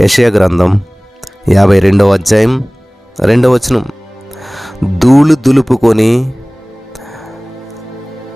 యెషయా గ్రంథం యాభై రెండవ అధ్యాయం రెండవ వచనం. ధూళి దులుపుకొని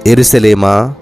ఎరుసలేమా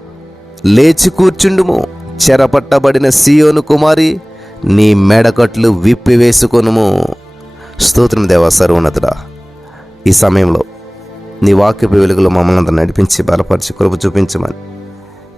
లేచి కూర్చుండుము. చెరపట్టబడిన సియోను కుమారి నీ మెడకట్లు విప్పివేసుకొనుము. స్తోత్రం దేవా సర్వోన్నతుడా. ఈ సమయంలో నీ వాక్యపు వెలుగులో మమ్మల్ని అంతా నడిపించి బలపరిచి కృప చూపించమని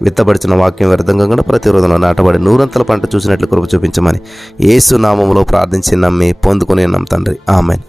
విత్తబడుచున్న వాక్యం వ్యర్థంగా కూడా ప్రతిరోజున నాటబడి నూరంతల పంట చూసినట్లు కృప చూపించమని ఏసు నామములో ప్రార్థించి నమ్మి పొందుకుని నమ్మ తండ్రి. ఆమెన్.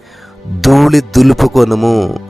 ధూళి దులుపుకొనుము.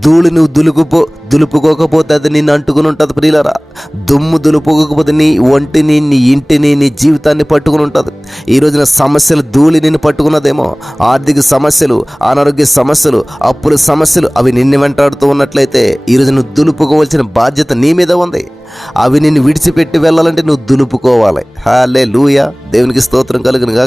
ధూళి నువ్వు దులుపుకో దులుపుకోకపోతే అది నిన్ను అంటుకుని ఉంటుంది ప్రియులరా. దుమ్ము దులుపుకోకపోతే నీ ఒంటిని నీ ఇంటిని నీ జీవితాన్ని పట్టుకుని ఉంటుంది. ఈ రోజున సమస్యలు ధూళి నిన్ను పట్టుకున్నదేమో. ఆర్థిక సమస్యలు అనారోగ్య సమస్యలు అప్పుల సమస్యలు అవి నిన్ను వెంటాడుతూ ఉన్నట్లయితే ఈ రోజు నువ్వు దులుపుకోవాల్సిన బాధ్యత నీ మీద ఉంది. అవి నిన్ను విడిచిపెట్టి వెళ్ళాలంటే నువ్వు దులుపుకోవాలి. హాలే లూయ దేవునికి స్తోత్రం కలిగిన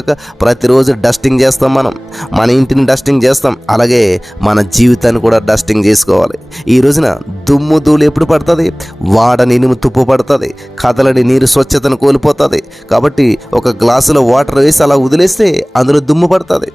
కాక ప్రతిరోజు డస్టింగ్ చేస్తాం మనం. మన ఇంటిని డస్టింగ్ చేస్తాం. అలాగే మన జీవితాన్ని కూడా డస్టింగ్ చేసుకోవాలి. ఈ రోజున దుమ్ము ధూళి ఎప్పుడు పడుతుంది? వాడని ఇనుము తుప్పు పడుతుంది. కదలని నీరు స్వచ్ఛతను కోల్పోతుంది. కాబట్టి ఒక గ్లాసులో వాటర్ వేసి అలా వదిలేస్తే అందులో దుమ్ము పడుతుంది.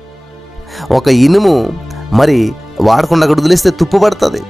ఒక ఇనుము మరి వాడకుండా అక్కడ వదిలేస్తే తుప్పు పడుతుంది.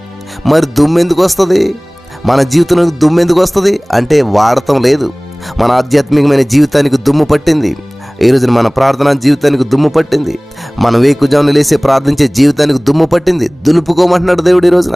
మరి దుమ్ము ఎందుకు వస్తుంది? మన జీవితంలో దుమ్ము ఎందుకు వస్తుంది? అంటే వాడటం లేదు. మన ఆధ్యాత్మికమైన జీవితానికి దుమ్ము పట్టింది. ఈ రోజున మన ప్రార్థనా జీవితానికి దుమ్ము పట్టింది. మన వేకుజాను లేసి ప్రార్థించే జీవితానికి దుమ్ము పట్టింది. దులుపుకోమంటున్నాడు దేవుడు ఈ రోజున.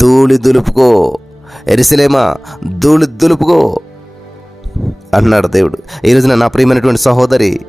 ధూళి దులుపుకో. ఎరిసలేమా ధూళి దులుపుకో అంటున్నాడు దేవుడు. ఈ రోజున నా ప్రియమైనటువంటి సహోదరి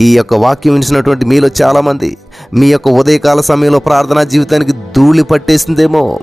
ఈ యొక్క వాక్యం వినిచినటువంటి మీలో చాలామంది మీ యొక్క ఉదయకాల సమయంలో ప్రార్థనా జీవితానికి ధూళి పట్టేసిందేమో.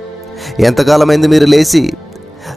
ఎంతకాలమైంది మీరు లేచి?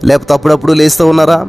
లేకపోతే అప్పుడప్పుడు లేస్తూ ఉన్నారా?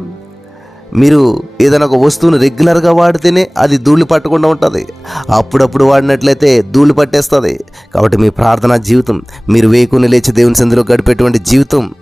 మీరు ఏదైనా ఒక వస్తువును రెగ్యులర్గా వాడితేనే అది ధూళి పట్టకుండా ఉంటుంది. అప్పుడప్పుడు వాడినట్లయితే ధూళి పట్టేస్తుంది. కాబట్టి మీ ప్రార్థనా జీవితం మీరు వేకుని లేచి దేవుని సందులో గడిపేటువంటి జీవితం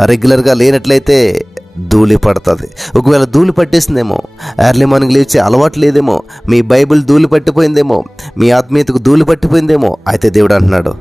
రెగ్యులర్గా లేనట్లయితే ధూళి పడుతుంది. ఒకవేళ ధూళి పట్టేసిందేమో ఎర్లీ మార్నింగ్ లేచి అలవాటు లేదేమో మీ బైబిల్ ధూళి పట్టిపోయిందేమో మీ ఆత్మీయతకు ధూళి పట్టిపోయిందేమో అయితే దేవుడు అంటున్నాడు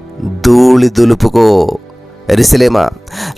ధూళి దులుపుకో. ఎరిసలేమా.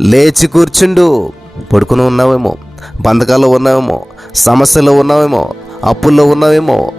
లేచి కూర్చుండు. పడుకుని ఉన్నావేమో. బంధకాల్లో ఉన్నావేమో. సమస్యలో ఉన్నావేమో. అప్పుల్లో ఉన్నావేమో.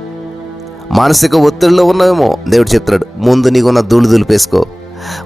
మానసిక ఒత్తిడిలో ఉన్నావేమో. దేవుడు చెప్తున్నాడు ముందు నీకున్న ధూళి దులిపేసుకో.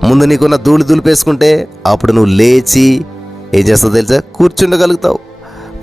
ముందు నీకున్న ధూళి దులిపేసుకుంటే అప్పుడు నువ్వు లేచి ఏం చేస్తావు తెలుసా? కూర్చుండగలుగుతావు.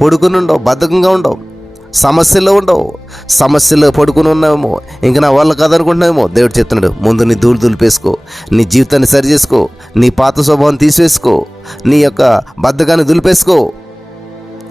పడుకుని ఉండవు బద్ధకంగా ఉండవు. సమస్యల్లో ఉండవు. సమస్యల్లో పడుకుని ఉన్నావేమో ఇంకా నా వల్ల కాదనుకుంటున్నావేమో దేవుడు చెప్తున్నాడు. ముందు నీ దూలు దులిపేసుకో నీ జీవితాన్ని సరి చేసుకో నీ పాత స్వభావం తీసివేసుకో నీ యొక్క బద్ధకాన్ని దులిపేసుకో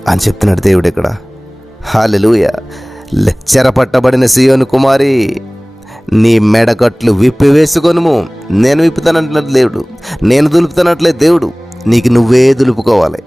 అని చెప్తున్నాడు దేవుడు ఇక్కడ. హాలెలుయ చెరపట్టబడిన సియోను కుమారి నీ మెడకట్లు విప్పి వేసుకొనుము నేను విప్పుతానంటున్నాడు దేవుడు. నేను దులుపుతానట్లే దేవుడు. నీకు నువ్వే దులుపుకోవాలి.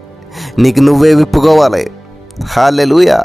నీకు నువ్వే విప్పుకోవాలి. హాలెలూయ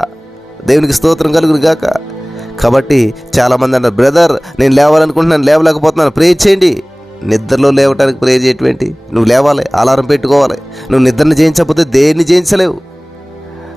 దేవునికి స్తోత్రం కలుగును గాక. కాబట్టి చాలామంది అంటారు బ్రదర్ నేను లేవాలనుకుంటున్నాను లేవలేకపోతున్నాను ప్రే చేయండి. నిద్రలో లేవటానికి ప్రే చేయటువంటి నువ్వు లేవాలి అలారం పెట్టుకోవాలి. నువ్వు నిద్రను జయించకపోతే దేన్ని జయించలేవు?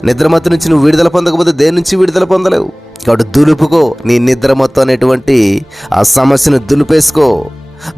నిద్రమత్తు నుంచి నువ్వు విడుదల పొందకపోతే దేని నుంచి విడుదల పొందలేవు? కాబట్టి దులుపుకో నీ నిద్రమత్తు అనేటువంటి ఆ సమస్యను దులిపేసుకో.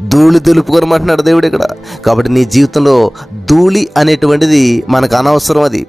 ధూళి దులుపుకోనమంటున్నాడు దేవుడు ఇక్కడ. కాబట్టి నీ జీవితంలో ధూళి అనేటువంటిది మనకు అనవసరం అది.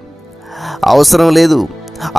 అవసరం లేదు.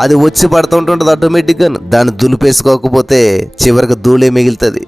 అది వచ్చి పడుతూ ఆటోమేటిక్గా దాన్ని దులిపేసుకోకపోతే చివరికి ధూళే మిగులుతుంది.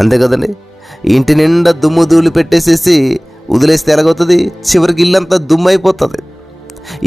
అంతే కదండి? ఇంటి నిండా దుమ్ము ధూళి పెట్టేసేసి వదిలేస్తే ఎలాగవుతుంది? చివరికి ఇల్లంతా దుమ్ము అయిపోతుంది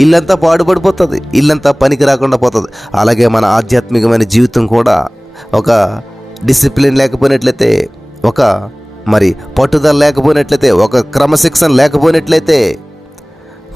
ఇల్లంతా పాడుపడిపోతుంది. ఇల్లంతా పనికి రాకుండా పోతుంది. అలాగే మన ఆధ్యాత్మికమైన జీవితం కూడా ఒక డిసిప్లిన్ లేకపోయినట్లయితే ఒక మరి పట్టుదల లేకపోయినట్లయితే ఒక క్రమశిక్షణ లేకపోయినట్లయితే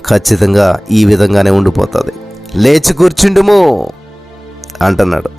ఖచ్చితంగా ఈ విధంగానే ఉండిపోతుంది. లేచి కూర్చుండుము అంటున్నాడు.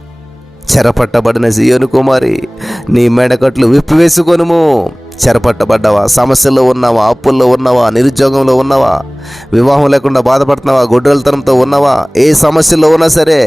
చెరపట్టబడిన సియోను కుమారి నీ మెడకట్లు విప్పివేసుకొనుము. చెరపట్టబడ్డావా సమస్యల్లో ఉన్నావా అప్పుల్లో ఉన్నావా నిరుద్యోగంలో ఉన్నావా వివాహం లేకుండా బాధపడుతున్నావా గొడ్డలతనంతో ఉన్నావా ఏ సమస్యల్లో ఉన్నా సరే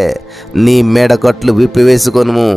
నీ మెడకట్లు విప్పివేసుకొనుము.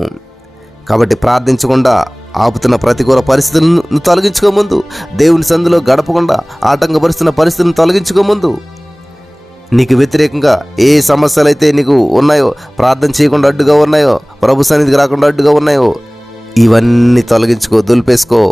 కాబట్టి ప్రార్థించకుండా ఆపుతున్న ప్రతికూల పరిస్థితులను తొలగించుకోముందు దేవుని సందులో గడపకుండా ఆటంకపరుస్తున్న పరిస్థితులను తొలగించుకోముందు నీకు వ్యతిరేకంగా ఏ సమస్యలు అయితే నీకు ఉన్నాయో ప్రార్థన చేయకుండా అడ్డుగా ఉన్నాయో ప్రభు సన్నిధికి రాకుండా అడ్డుగా ఉన్నాయో ఇవన్నీ తొలగించుకో దులిపేసుకో.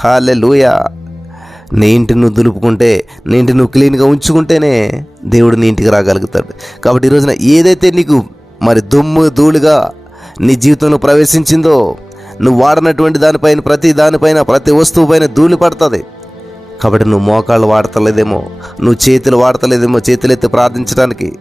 హాలే లూయా నీ ఇంటిని నువ్వు దులుపుకుంటే నీ ఇంటిని నువ్వు క్లీన్గా ఉంచుకుంటేనే దేవుడు నీ ఇంటికి రాగలుగుతాడు. కాబట్టి ఈ రోజున ఏదైతే నీకు మరి దుమ్ము ధూళిగా నీ జీవితంలో ప్రవేశించిందో నువ్వు వాడినటువంటి దానిపైన ప్రతి దానిపైన ప్రతి వస్తువు పైన ధూళి పడుతుంది. కాబట్టి నువ్వు మోకాళ్ళు వాడతలేదేమో నువ్వు చేతులు వాడతలేదేమో చేతులెత్తి ప్రార్థించడానికి.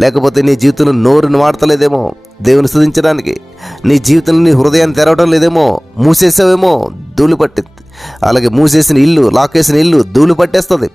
లేకపోతే నీ జీవితంలో నోరుని వాడతలేదేమో దేవుని స్థుతించడానికి. నీ జీవితంలో నీ హృదయాన్ని తెరవడం లేదేమో మూసేసావేమో ధూళి పట్టింది అలాగే మూసేసిన ఇల్లు లాకేసిన ఇల్లు ధూళి పట్టేస్తుంది.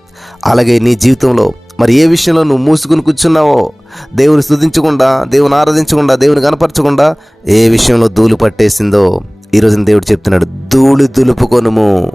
అలాగే నీ జీవితంలో మరి ఏ విషయంలో నువ్వు మూసుకుని కూర్చున్నావో దేవుని స్థుతించకుండా దేవుని ఆరాధించకుండా దేవుని కనపరచకుండా ఏ విషయంలో ధూళి పట్టేసిందో ఈరోజు దేవుడు చెప్తున్నాడు ధూళి దులుపుకొనుము.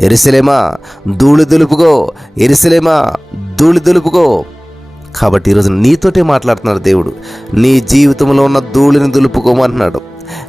ఎరిసలేమా ధూళి దులుపుకో ఎరిసలేమా ధూళి దులుపుకో. కాబట్టి ఈరోజు నీతోటే మాట్లాడుతున్నాడు దేవుడు. నీ జీవితంలో ఉన్న ధూళిని దులుపుకోమంటున్నాడు.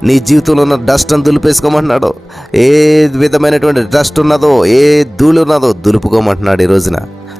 నీ జీవితంలో ఉన్న డస్ట్ని దులిపేసుకోమంటున్నాడు. ఏ విధమైనటువంటి డస్ట్ ఉన్నదో ఏ ధూళి ఉన్నదో దులుపుకోమంటున్నాడు ఈ రోజున.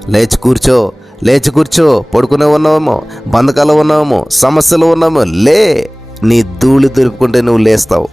లేచి కూర్చో లేచి కూర్చో. పడుకునే ఉన్నావేమో బంధకాలు ఉన్నామో సమస్యలు ఉన్నామో లే. నీ ధూళి దులుపుకుంటే నువ్వు లేస్తావు.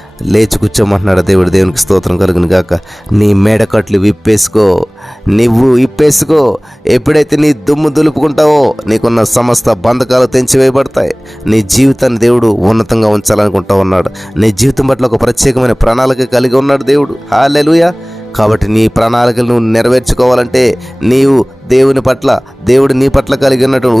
లేచి కూర్చోమంటున్నాడు దేవుడు. దేవునికి స్తోత్రం కలుగును గాక. నీ మేడకట్లు విప్పేసుకో. నువ్వు ఇప్పేసుకో ఎప్పుడైతే నీ దుమ్ము దులుపుకుంటావో నీకున్న సమస్త బంధకాలు తెంచివేయబడతాయి. నీ జీవితాన్ని దేవుడు ఉన్నతంగా ఉంచాలనుకుంటా ఉన్నాడు. నీ జీవితం పట్ల ఒక ప్రత్యేకమైన ప్రణాళిక కలిగి ఉన్నాడు దేవుడు. హాలెలుయా కాబట్టి నీ ప్రణాళికలు నెరవేర్చుకోవాలంటే నీవు దేవుని పట్ల దేవుడు నీ పట్ల కలిగి ఉన్నటువంటి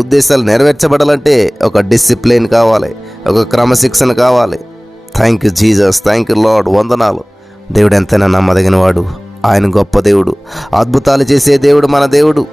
ఉద్దేశాలు నెరవేర్చబడాలంటే ఒక డిసిప్లిన్ కావాలి. ఒక క్రమశిక్షణ కావాలి. Thank you Jesus thank you Lord వందనాలు. దేవుడు ఎంతైనా నమ్మదగిన వాడు ఆయన గొప్ప దేవుడు. అద్భుతాలు చేసే దేవుడు మన దేవుడు.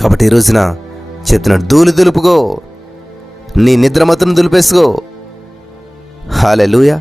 కాబట్టి ఈ రోజున చెప్తున్నాడు ధూళి దులుపుకో. నీ నిద్రమతను దులిపేసుకో. హాలెలూయా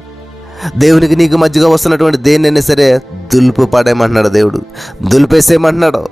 దేవునికి నీకు మధ్యగా వస్తున్నటువంటి దేన్నైనా సరే దులుపు పడేయమంటున్నాడు దేవుడు. దులిపేసేయమంటున్నాడు.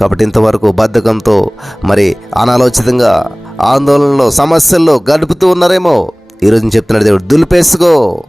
కాబట్టి ఇంతవరకు బద్ధకంతో మరి అనాలోచితంగా ఆందోళనలో సమస్యల్లో గడుపుతూ ఉన్నారేమో. ఈరోజు నేను చెప్తున్నాడు దేవుడు దులిపేసుకో.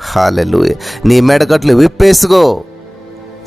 హాలెలు నీ మెడకట్లు విప్పేసుకో.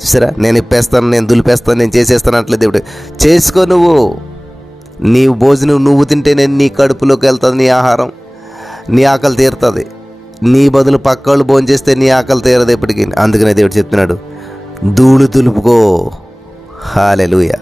చూసారా? నేను ఇప్పేస్తాను నేను దులిపేస్తాను నేను చేసేస్తాను అట్లే దేవుడు. చేసుకో నువ్వు. నీ భోజనం నువ్వు తింటే నేను నీ కడుపులోకి వెళ్తుంది నీ ఆహారం. నీ ఆకలి తీరుతుంది. నీ బదులు పక్కవాళ్ళు భోజనం చేస్తే నీ ఆకలి తీరదు ఎప్పటికీ అందుకనే దేవుడు చెప్తున్నాడు ధూళి దులుపుకో. హాలెలుయ.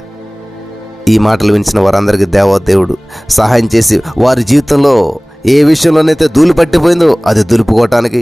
ఈ మాటలు వించిన వారందరికీ దేవదేవుడు సహాయం చేసి వారి జీవితంలో ఏ విషయంలోనైతే ధూళి పట్టిపోయిందో అది దులుపుకోవటానికి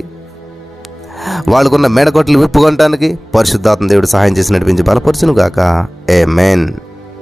వాళ్ళకున్న మెడకొట్లు విప్పుకోవటానికి పరిశుద్ధాత్మ దేవుడు సహాయం చేసి నడిపించి బలపరచును గాక ఏ మెన్